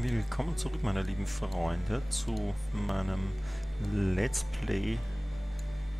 Willkommen zurück, meine lieben Freunde, zu meinem Let's Play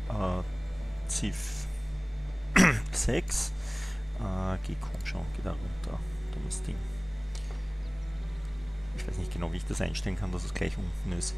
äh, Civ 6. Äh, geh komm schon, geh da runter, dummes Ding. Ich weiß nicht genau, wie ich das einstellen kann, dass es gleich unten ist.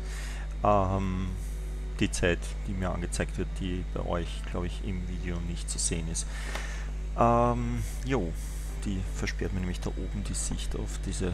Ähm, die Zeit, die mir angezeigt wird, die bei euch, glaube ich, im Video nicht zu sehen ist. Ähm, jo, die versperrt mir nämlich da oben die Sicht auf diese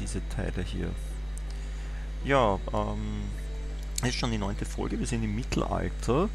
diese Teile hier. Ja, ähm, ist schon die neunte Folge, wir sind im Mittelalter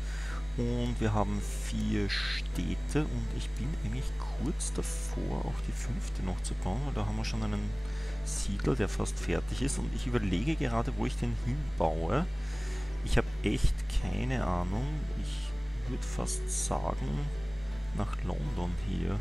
und wir haben vier Städte und ich bin eigentlich kurz davor, auch die fünfte noch zu bauen, weil da haben wir schon einen Siedler, der fast fertig ist und ich überlege gerade, wo ich den hinbaue. Ich habe echt keine Ahnung, ich würde fast sagen, nach London hier.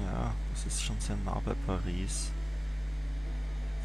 Ja, das ist schon sehr nah bei Paris.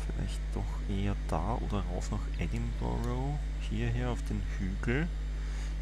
Vielleicht doch eher da oder rauf nach Edinburgh, hierher auf den Hügel.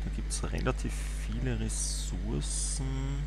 Da gibt es relativ viele Ressourcen.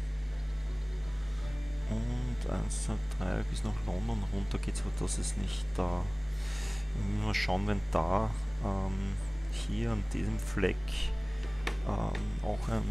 Und 1, 2, 3 bis nach London runter geht's, aber das ist nicht da. Mal schauen, wenn da ähm, hier an diesem Fleck ähm, auch ein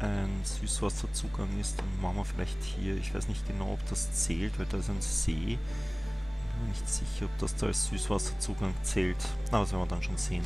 ein Süßwasserzugang ist, dann machen wir vielleicht hier, ich weiß nicht genau, ob das zählt, weil da ist ein See. Ich bin mir nicht sicher, ob das da als Süßwasserzugang zählt. Aber das werden wir dann schon sehen,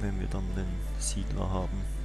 wenn wir dann den Siedler haben.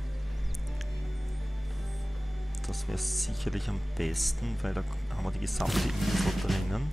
Das wäre sicherlich am besten, weil da haben wir die gesamte Info drinnen.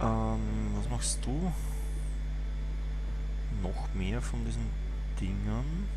Ähm, was machst du? Noch mehr von diesen Dingern.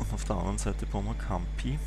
Und auf der anderen Seite bauen wir Campi.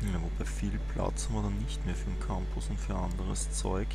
Ja, wobei viel Platz haben wir dann nicht mehr für den Campus und für anderes Zeug.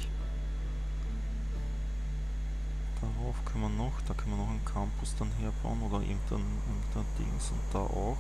Darauf können wir noch, da können wir noch einen Campus dann herbauen oder irgendein, irgendein Dings und da auch.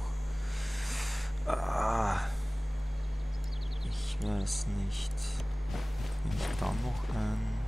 Ah, ich weiß nicht. Wenn ich dann noch ein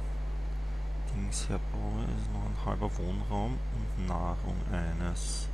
Dings herbaue, ist noch ein halber Wohnraum und Nahrung eines.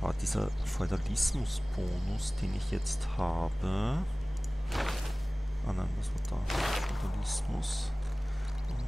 Aber dieser Feudalismus-Bonus, den ich jetzt habe... Ah nein, was war da? Feudalismus.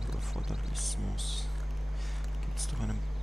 Oder Feudalismus. Gibt es doch einen...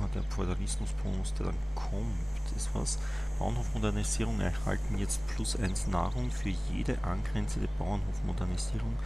Ah, der Feudalismus-Bonus, der dann kommt, ist was. Bauernhofmodernisierung erhalten jetzt plus 1 Nahrung für jede angrenzende Bauernhofmodernisierung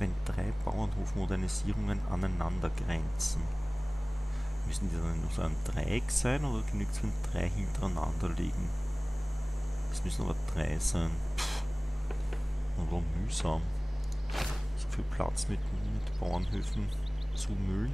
wenn drei Bauernhofmodernisierungen aneinander grenzen. Müssen die dann nur so ein Dreieck sein oder genügt es, wenn drei hintereinander liegen? Es müssen aber drei sein. Pff, oder mühsam. So viel Platz mit, mit Bauernhöfen zu müllen.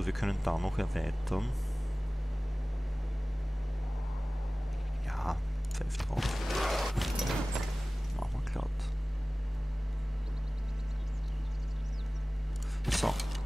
Gut, wir können da noch erweitern. Ja, pfeift drauf.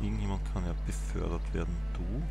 Irgendjemand kann ja befördert werden. Du?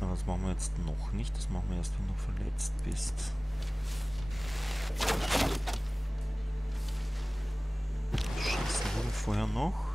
Aber das machen wir jetzt noch nicht. Das machen wir erst, wenn du verletzt bist. Schießen wir vorher noch.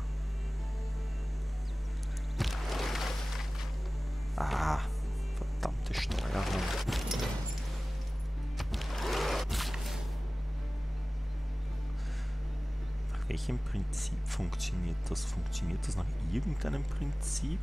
Welchem Prinzip funktioniert das? Funktioniert das nach irgendeinem Prinzip?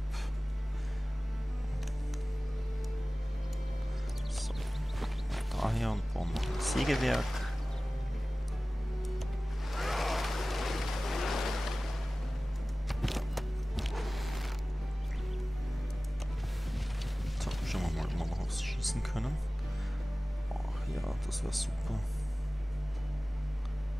So, daher und bauen wir ein Sägewerk.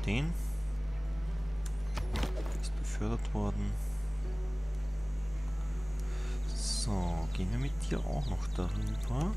Stehen. Ist befördert worden. So, gehen wir mit dir auch noch darüber.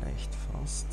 Vielleicht fast.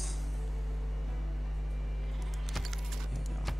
Ja.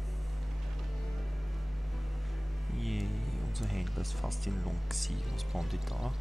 Je, unser Händler ist fast in Longxi. Was bauen die da?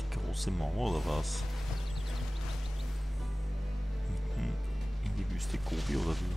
Die große Mauer oder was? Wüste Gobi oder wie?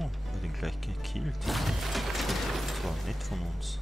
Oh, wir den gleich gekillt. Das war nett von uns.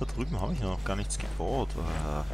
Da drüben habe ich noch gar nichts gebaut. Ah,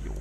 Idiot.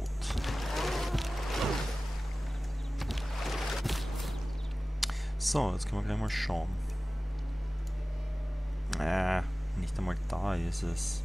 So, jetzt können wir gleich mal schauen. Äh, nicht einmal da ist es.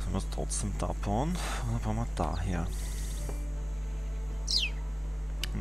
Sollen wir es trotzdem da bauen? Oder bauen wir daher?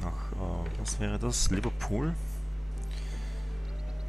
Nach, äh, was wäre das? Liverpool?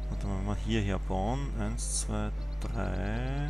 Warte mal, wir hierher bauen. Eins, zwei, drei.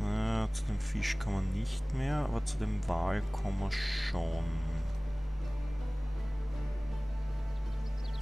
Naja, zu dem Fisch kann man nicht mehr, aber zu dem Wal kommen wir schon.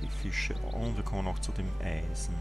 Die Fische. Und wir kommen auch zu dem Eisen.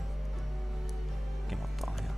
Gehen wir daher.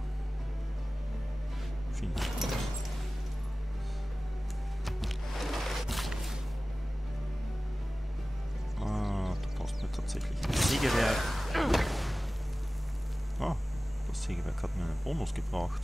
Finde ich gut. Mir tatsächlich ein Sägewerk. Ah, das Sägewerk hat mir einen Bonus gebracht.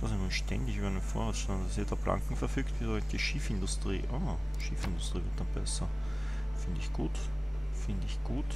Da sind wir ständig über einen Vorratsstand. Dass da Planken verfügt, wie die Schiffindustrie. Ah, Schiffindustrie wird dann besser. Finde ich gut. Finde ich gut.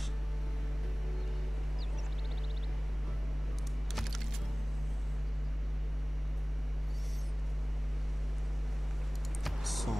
So,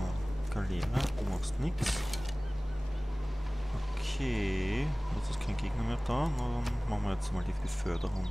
Galera, du machst nichts. Okay, jetzt ist kein Gegner mehr da. Dann machen wir jetzt mal die Beförderung.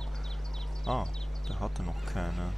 Ah, der hatte noch keine.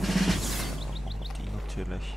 Ja, machen wir die natürlich.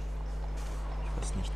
Ich weiß nicht.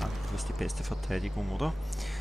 Ah, das ist die beste Verteidigung, oder?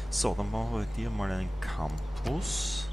So, dann machen wir dir mal einen Campus.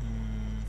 Hm.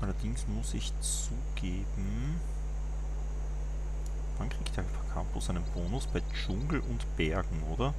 Allerdings muss ich zugeben... Wann kriegt der Campus einen Bonus? Bei Dschungel und Bergen, oder?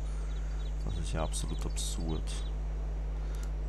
Das ist ja absolut absurd.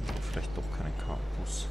Oder vielleicht doch keinen Campus.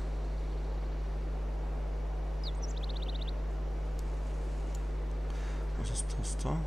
Was ist das da? Hm.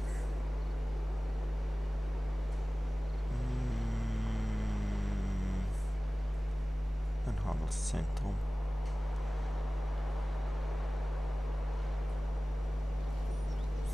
Ein Handelszentrum.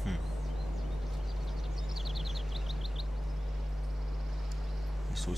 Hm.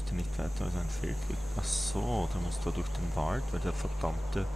Die nicht weiter als ein Feldweg? Ach so, der muss da durch den Wald, weil der verdammte...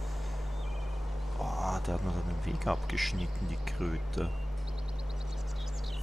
Oh, der hat mir den Weg abgeschnitten, die Kröte.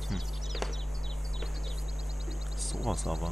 Hm. Sowas aber.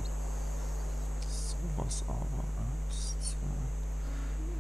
Sowas aber. Eins, zwei,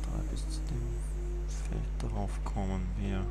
drei bis zu dem Feld darauf kommen wir.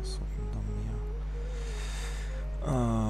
Was sollten da mehr? Äh,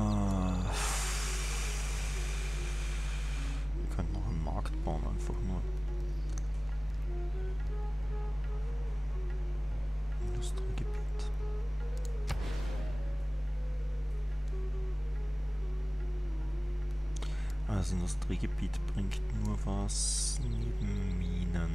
Das Industriegebiet bringt nur was neben Minen.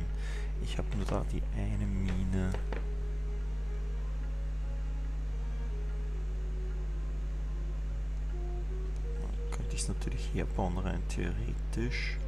Ich habe nur da die eine Mine. Da könnte ich es natürlich herbauen, rein theoretisch.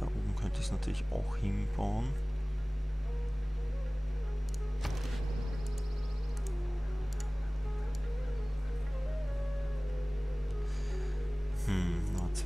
Da oben könnte ich es natürlich auch hinbauen.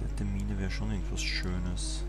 Zweite Mine wäre schon irgendwas Schönes.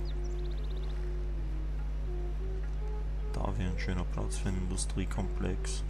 Da wäre ein schöner Platz für einen Industriekomplex.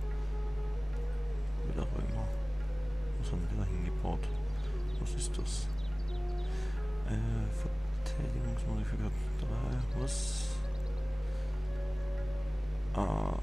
Wieder Römer. Was haben wir da hingebaut? Was ist das? Äh, Verteidigungsmodifikator 3, was? Ah,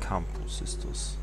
Campus ist das.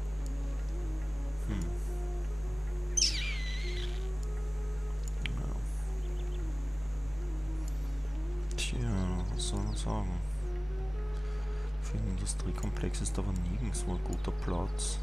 Ist aber nirgendwo ein guter Platz.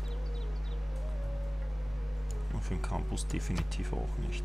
Und für den Campus definitiv auch nicht.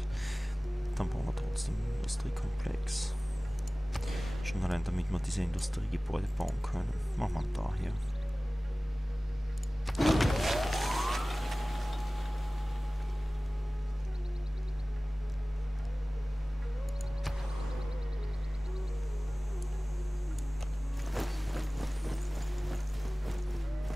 Dann bauen wir trotzdem einen Industriekomplex. Schon allein damit wir diese Industriegebäude bauen können. Machen wir daher.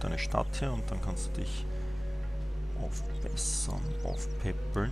Irgendwann kommt eine Stadt her und dann kannst du dich aufbessern, aufpeppeln.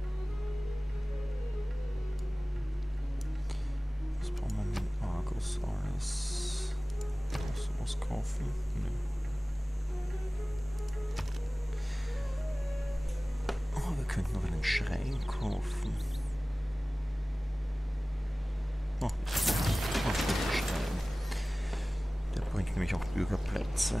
Plätze.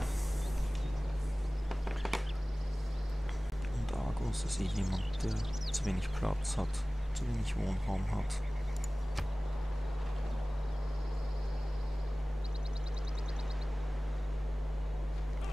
Und Argos ist eh jemand, der zu wenig Platz hat, zu wenig Wohnraum hat.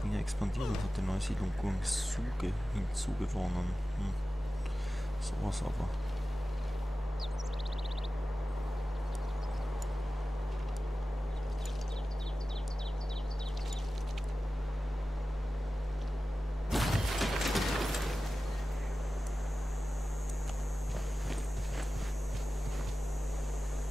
China expandiert und hat die neue Siedlung Guangzhou hinzugewonnen. Hm. 什么什么？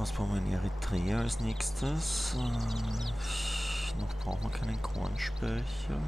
Sowas aber. Eritrea als nächstes. Äh, noch brauchen wir keinen Kornspeicher.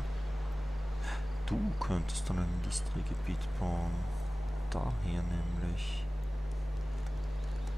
Du könntest dann ein Industriegebiet bauen. Daher nämlich.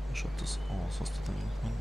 Wie schaut das aus? Hast du da irgendein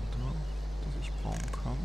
Wunder, das ich bauen kann?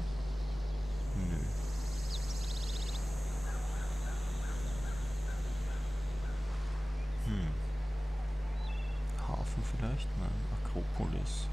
Nö. Hm. Hafen vielleicht? Nein, Akropolis.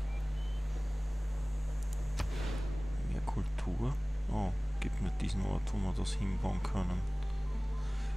Kultur. Oh, gibt mir diesen Ort, wo wir das hinbauen können.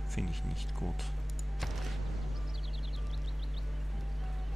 Finde ich nicht gut.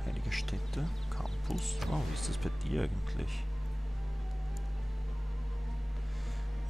Heilige Städte, Campus. Oh, wie ist das bei dir eigentlich?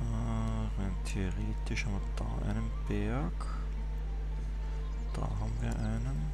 Äh, rein theoretisch haben wir da einen Berg. Da haben wir einen.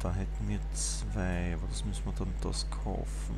Da hätten wir zwei, aber das müssen wir dann das kaufen.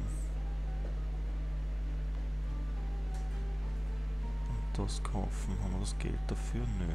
Das kaufen. Haben wir das Geld dafür? Nö.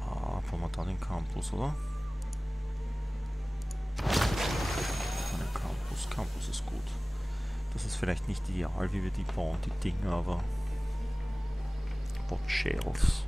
Ah, fahren wir da den Campus, oder? Den Campus. Campus ist gut. Das ist vielleicht nicht ideal, wie wir die bauen, die Dinge, aber... Bot Shells.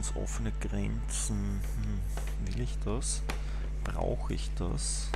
Uns offene Grenzen. Hm, will ich das? Brauche ich das?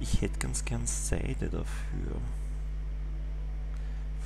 Ich hätte ganz gern Seide dafür.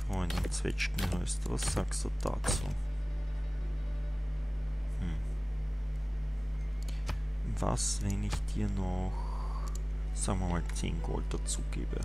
Freundin Zwetschgenröster, was sagst du dazu? Hm. Was, wenn ich dir noch, sagen wir mal, 10 Gold dazu gebe?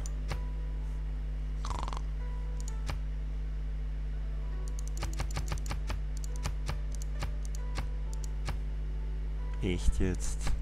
Echt jetzt?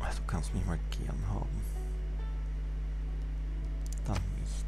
Du kannst mich mal gern haben. Dann nicht.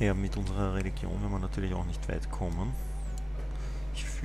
Ja, mit unserer Religion werden wir natürlich auch nicht weit kommen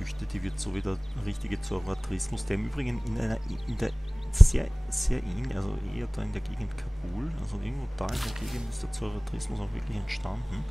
Küche, die wird so wie der richtige Zoroastrismus, der im Übrigen in einer in der sehr, sehr ähnlich, also eher da in der Gegend Kabul, also irgendwo da in der Gegend ist der Zoroastrismus auch wirklich entstanden.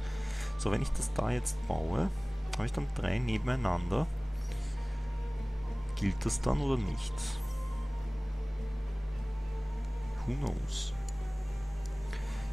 So, wenn ich das da jetzt baue, habe ich dann drei nebeneinander. Gilt das dann oder nicht? Who knows?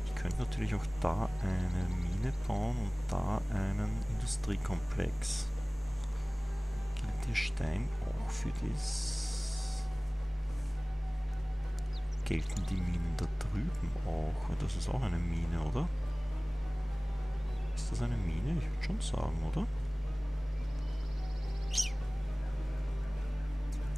Ich könnte natürlich auch da eine Mine bauen und da einen Industriekomplex. Der Stein auch für das? Gelten die Minen da drüben auch? Das ist auch eine Mine, oder? Ist das eine Mine? Ich würde schon sagen, oder?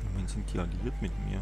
Immerhin sind die alliiert mit mir.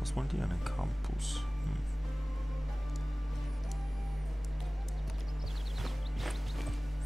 Was wollen die? Einen Campus. Hm.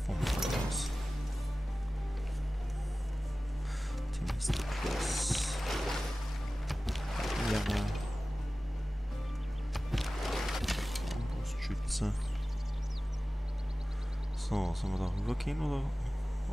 Vom Armbrustschütze. So, sollen wir da rüber gehen oder,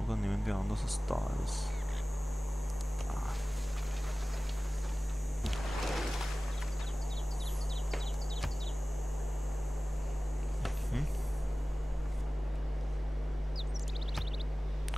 oder nehmen wir an, dass es da ist? Ah. Mhm.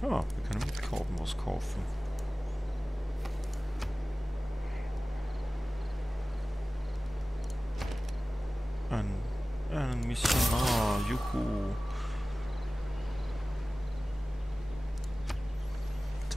Ah, wir können mit Kaufen was kaufen. Ein, einen Missionar, juhu.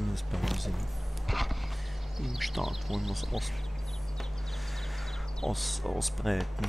zumindest bei uns im, im Staat wollen wir es aus, aus, ausbreiten.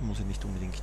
Muss ja nicht unbedingt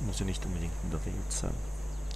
muss ja nicht unbedingt in der Welt sein.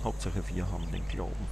Hauptsache wir haben den Glauben.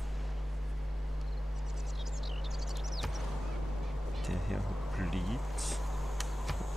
Der Herr Hoplit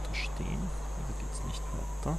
da stehen, aber geht's nicht weiter.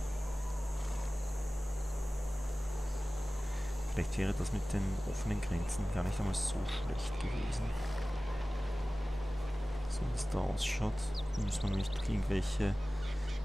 Vielleicht wäre das mit den offenen Grenzen gar nicht einmal so schlecht gewesen. So wie es da ausschaut, müssen wir nämlich irgendwelche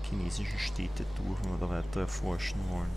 chinesischen Städte durch, da weiter erforschen wollen.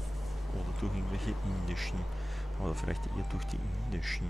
Oder durch irgendwelche indischen. Oder vielleicht eher durch die indischen.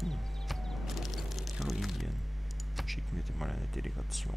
Hm. Hallo Indien. Schicken wir dir mal eine Delegation.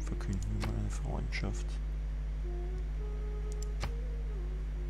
Verkünden wir mal eine Freundschaft.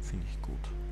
Finde ich gut.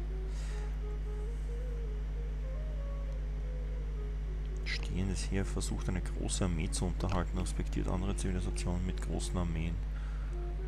Stehendes Heer versucht eine große Armee zu unterhalten, respektiert andere Zivilisationen mit großen Armeen.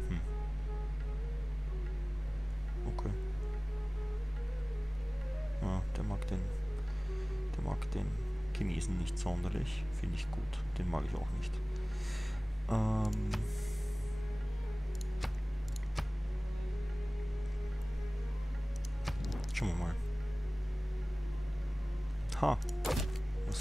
Hm. Okay. Ja, der mag den. Der mag den Chinesen nicht sonderlich. Finde ich gut. Den mag ich auch nicht. Ähm. Schauen wir mal. Ha!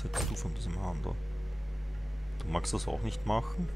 Hältst du von diesem Handel? Du magst das auch nicht machen?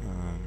Ähm,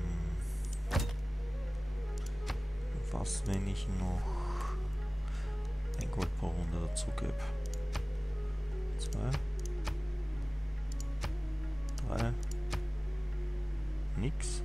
was, wenn ich noch ein Gold pro Runde dazu gebe? Zwei. Drei. Nix.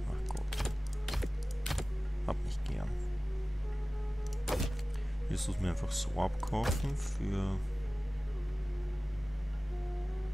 So abkaufen für...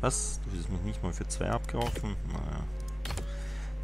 Was? Du willst mich nicht mal für zwei abkaufen? Naja.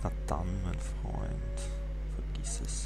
Na dann, mein Freund. Vergiss es.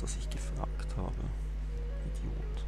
Dass ich gefragt habe. Idiot.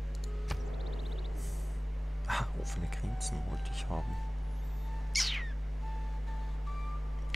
Ah, offene Grenzen wollte ich haben.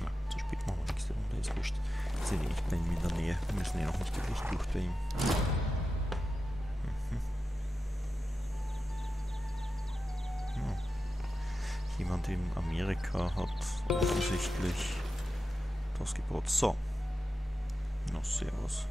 Na, zu spät machen wir nächste Runde, ist wurscht. Sind eh bei ihm in der Nähe. Wir müssen eh noch nicht wirklich durch bei ihm. In Amerika hat offensichtlich das gebaut. So. Na, servus.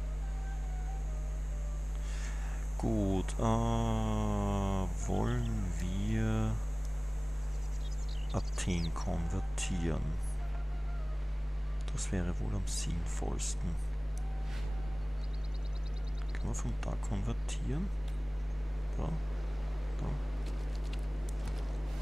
Gut, äh, wollen wir Athen konvertieren? Das wäre wohl am sinnvollsten. Können wir von da konvertieren? Da, da.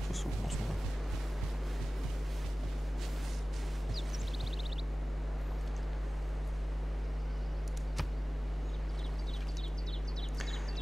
Versuchen wir es mal.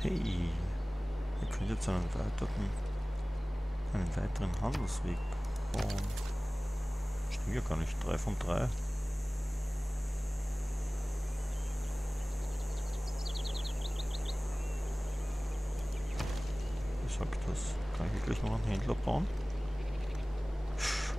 Hey, ihr könnt jetzt einen weiteren, einen weiteren Handelsweg bauen. Stimmt ja gar nicht, 3 von 3. Ich sag das. Kann ich wirklich noch einen Händler bauen?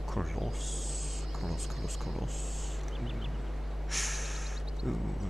Koloss, Koloss, Koloss, Koloss.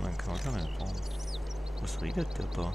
Man kann gar nicht bauen. Was redet der da?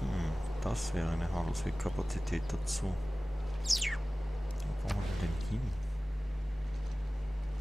Hm, das wäre eine Handelswegkapazität dazu. Wo bauen wir denn hin?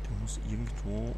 Der muss irgendwo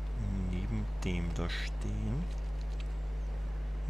neben dem da stehen.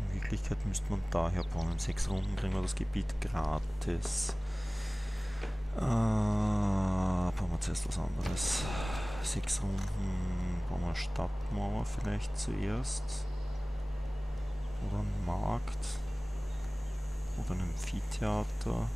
In Wirklichkeit müsste man daher bauen. In sechs Runden kriegen wir das Gebiet gratis. Äh, bauen wir zuerst was anderes. Sechs Runden bauen wir Stadtmauer vielleicht zuerst. Oder einen Markt. Oder ein Amphitheater.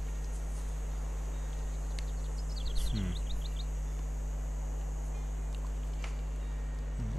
Hm.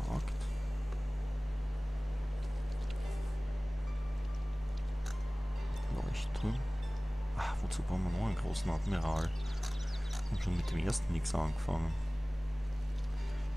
Markt. Leuchtturm. Ach, wozu bauen wir noch einen großen Admiral? Haben schon mit dem ersten nichts angefangen.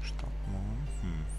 Stadtmauern. Hm. Hm.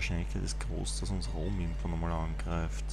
Wahrscheinlichkeit ist groß, dass uns Rom irgendwann einmal angreift.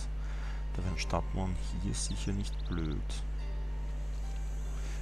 Da wären Stadtmauern hier sicher nicht blöd.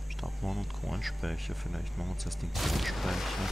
Stadtmauern und Kornspeicher. Vielleicht machen wir zuerst den Kornspeicher.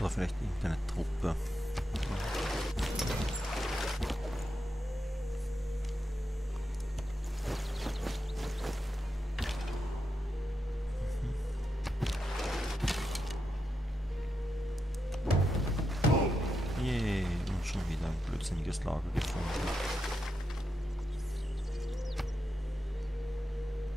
Oder vielleicht irgendeine Truppe.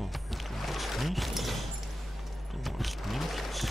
So, du machst nichts. Du machst nichts.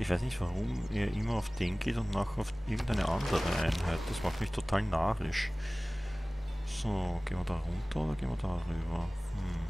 Ich weiß nicht, warum er immer auf den geht und nachher auf irgendeine andere Einheit. Das macht mich total narrisch. So, gehen wir da runter oder gehen wir da rüber? Hm.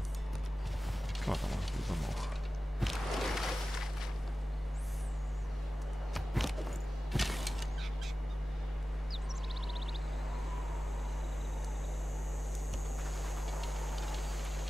Gehen wir da mal rüber noch.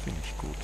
Finde ich gut.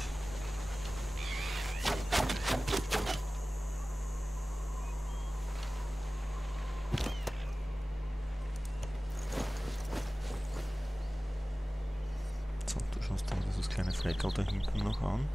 So, du schaust dir dieses kleine Fleckerl da hinten noch an.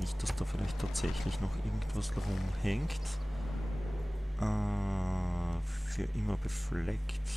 Nicht, dass da vielleicht tatsächlich noch rumhängt. Äh, für immer befleckt.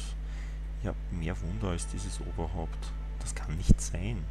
Ja, mehr Wunder als dieses Oberhaupt. Das kann nicht sein.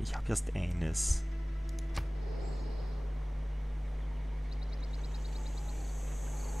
Ich habe erst eines.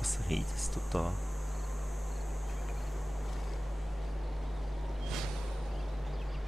Was redest du da?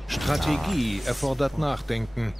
Strategie erfordert Nachdenken.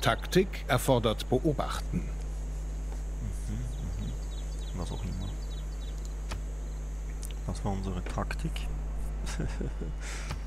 Taktik erfordert Beobachten. Was auch immer. Was war unsere Taktik?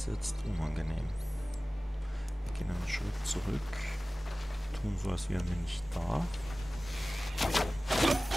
ist jetzt unangenehm. Wir gehen einen Schritt zurück, tun so, als wären wir nicht da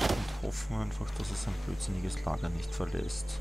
und hoffen einfach, dass es ein blödsinniges Lager nicht verlässt.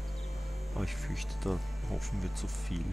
Aber ich fürchte, da hoffen wir zu viel.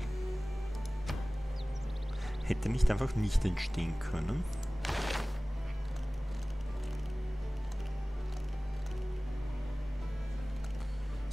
Hätte nicht einfach nicht entstehen können.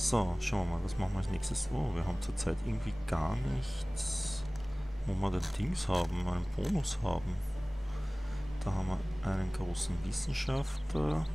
So, schauen wir mal, was machen wir als nächstes? Oh, wir haben zurzeit irgendwie gar nichts, wo wir den Dings haben, einen Bonus haben. Da haben wir einen großen Wissenschaftler.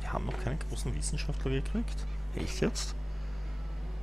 Wir haben noch keinen großen Wissenschaftler gekriegt. Echt jetzt?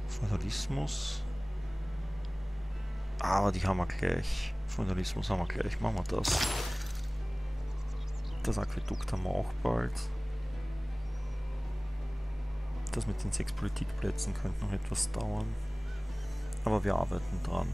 Feudalismus. Aber die haben wir gleich. Feudalismus haben wir gleich. Machen wir das. Das Aquädukt haben wir auch bald. Das mit den sechs Politikplätzen könnte noch etwas dauern. Aber wir arbeiten dran.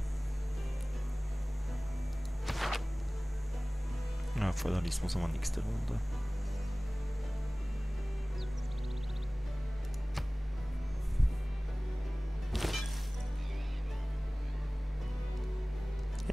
Ja, Feudalismus haben wir nächste Runde.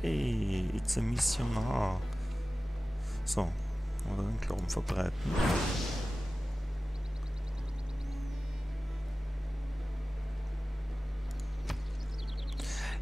Hey, it's a Missionar. So, oder den Glauben verbreiten.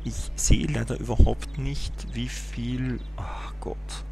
Ich sehe leider überhaupt nicht, wie viel... Ach Gott.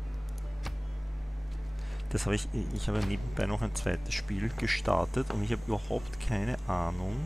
Das habe ich... Ich habe nebenbei noch ein zweites Spiel gestartet und ich habe überhaupt keine Ahnung,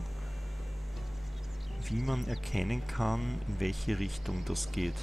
wie man erkennen kann, in welche Richtung das geht.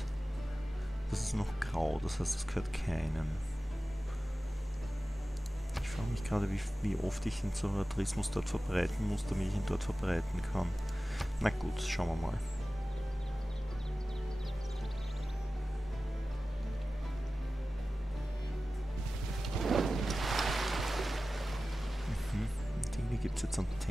Das ist noch grau, das heißt, es gehört keinem. Ich frage mich gerade, wie, wie oft ich den Zoroastrismus dort verbreiten muss, damit ich ihn dort verbreiten kann. Na gut, schauen wir mal.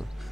Tempel.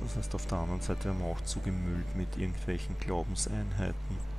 Das heißt, auf der anderen Seite haben wir auch zugemüllt mit irgendwelchen Glaubenseinheiten.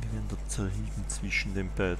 Wir werden da zerrieben zwischen den beiden.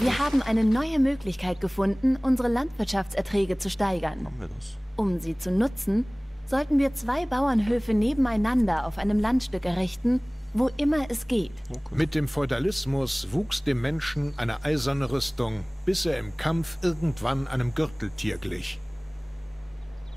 Wir haben eine neue Möglichkeit gefunden, unsere Landwirtschaftserträge zu steigern. Haben wir das? Um sie zu nutzen, sollten wir zwei Bauernhöfe nebeneinander auf einem Landstück errichten, wo immer es geht. Okay. Mit dem Feudalismus wuchs dem Menschen eine eiserne Rüstung, bis er im Kampf irgendwann einem Gürteltier glich.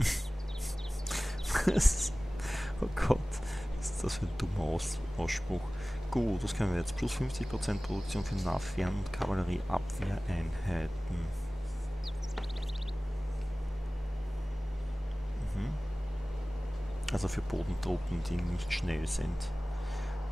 oh Gott, was ist das für ein dummer Aus Ausspruch? Gut, das können wir jetzt. Plus 50% Produktion für Nahfern- und Kavallerieabwehreinheiten. Mhm. Also für Bodentruppen, die nicht schnell sind.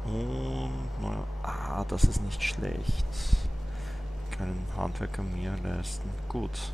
Und, naja, ah, das ist nicht schlecht. Keinen Handwerker mehr leisten. Gut.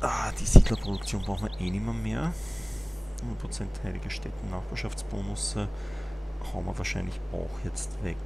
Ah, die Siedlerproduktion brauchen wir eh nicht mehr. mehr. 100% heilige Städten, Nachbarschaftsbonusse hauen wir wahrscheinlich auch jetzt weg.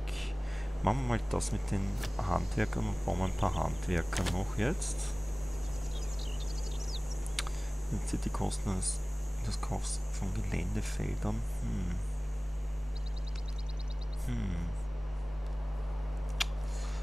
Machen wir mal das mit den Handwerkern und bauen wir ein paar Handwerker noch jetzt. Jetzt sind die Kosten des, des Kaufs von Geländefeldern. Hm. Hm.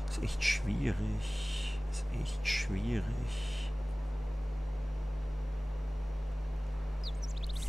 Ist echt schwierig. Ist echt schwierig.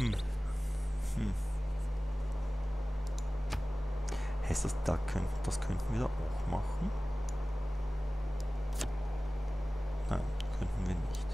Hm. Hm. Heißt das, da könnt, das könnten wir da auch machen? Nein, könnten wir nicht.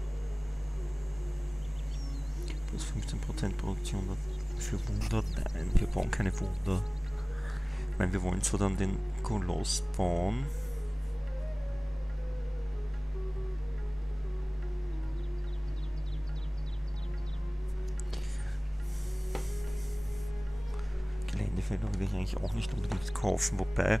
Geländefelder will ich eigentlich auch nicht unbedingt kaufen, wobei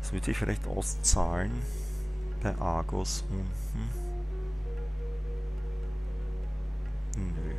es würde sich vielleicht auszahlen bei Argos unten. Nö.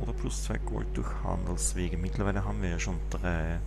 Oder plus 2 Gold durch Handelswege. Mittlerweile haben wir ja schon drei.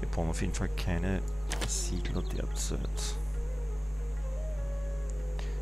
Wir brauchen auf jeden Fall keine Siedler derzeit.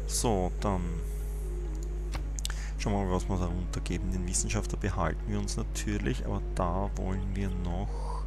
So, dann wir mal, was wir da runtergeben. Den Wissenschaftler behalten wir uns natürlich, aber da wollen wir noch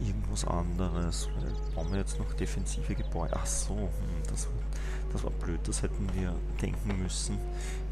irgendwas anderes. Weil bauen wir jetzt noch defensive Gebäude? Ach so, hm, das, das war blöd, das hätten wir denken müssen.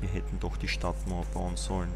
Wir hätten doch die Stadtmauer bauen sollen.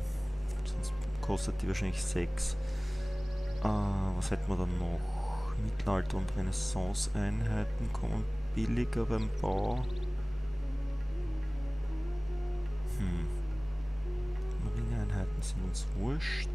Sonst kostet die wahrscheinlich 6. Ah, was hätten wir dann noch? Mittelalter- und Renaissance-Einheiten kommen billiger beim Bau. Sind uns wurscht.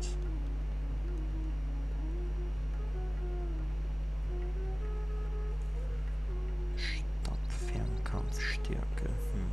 Stadtfernkampfstärke. Hm.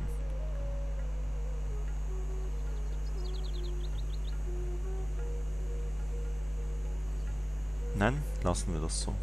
Nein, lassen wir das so.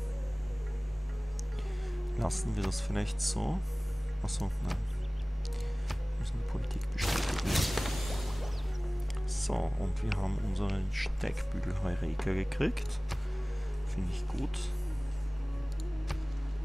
Lassen wir das vielleicht so. Achso, nein. Wir müssen die Politik bestätigen. So, und wir haben unseren Steigbügel Heureka gekriegt. Finde ich gut.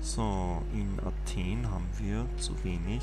So, in Athen haben wir zu wenig.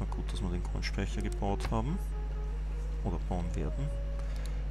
Na gut, dass wir den Kornspeicher gebaut haben. Oder bauen werden.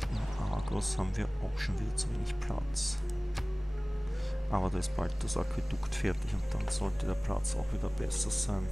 In Argos haben wir auch schon wieder zu wenig Platz. Aber da ist bald das Aquädukt fertig und dann sollte der Platz auch wieder besser sein.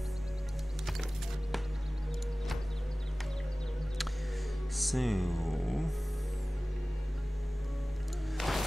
So.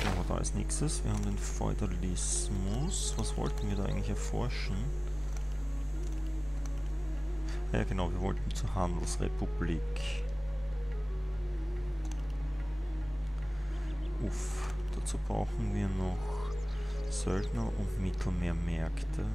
Aber da ist nächstes. Wir haben den Feudalismus. Was wollten wir da eigentlich erforschen? Ja genau, wir wollten zur Handelsrepublik. Uff, dazu brauchen wir noch Söldner und Mittelmeermärkte,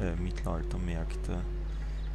äh, Mittelaltermärkte.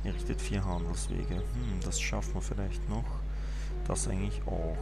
Errichtet vier Handelswege. Hm, das schaffen wir vielleicht noch. Das eigentlich auch.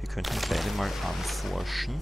Wir könnten beide mal anforschen.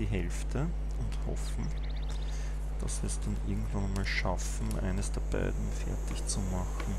Die Hälfte. Und hoffen, dass wir es dann irgendwann mal schaffen, eines der beiden fertig zu machen.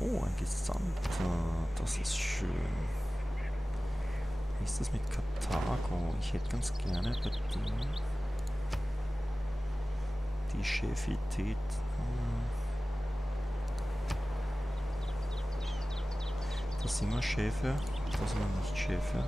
Oh, ein Gesandter. Das ist schön. Wie ist das mit Karthago? Ich hätte ganz gerne bei dem die Chefität. Da sind wir Chefe, da sind wir nicht Chefe.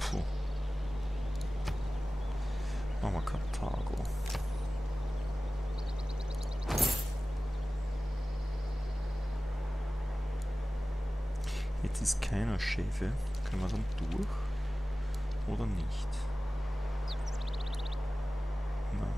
Puh. Machen wir Karthago. Jetzt ist keiner Schäfe. Können wir dann durch? Oder nicht? Nein.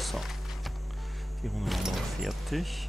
So. Die Runde ist noch fertig.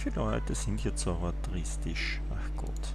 Viele Leute sind hier zoroastristisch? Ach Gott.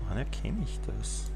Woran erkenne ich das?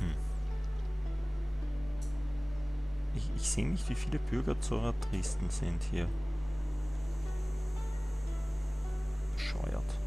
Hm. Ich, ich sehe nicht, wie viele Bürger Zoroastristen sind hier. Bescheuert.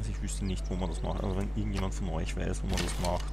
Also ich wüsste nicht, wo man das macht. Also wenn irgendjemand von euch weiß, wo man das macht,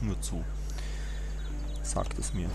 nur zu. Sagt es mir.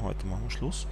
Für heute machen wir Schluss.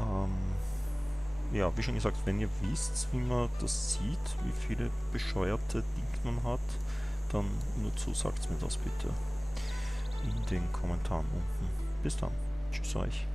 Ähm, ja, wie schon gesagt, wenn ihr wisst, wie man das sieht, wie viele bescheuerte Dinge man hat, dann nur zu sagt mir das bitte in den Kommentaren unten. Bis dann. Tschüss euch.